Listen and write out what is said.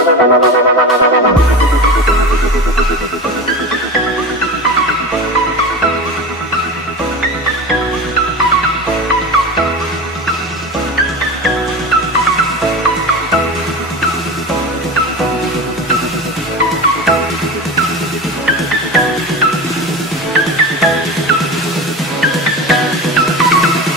Música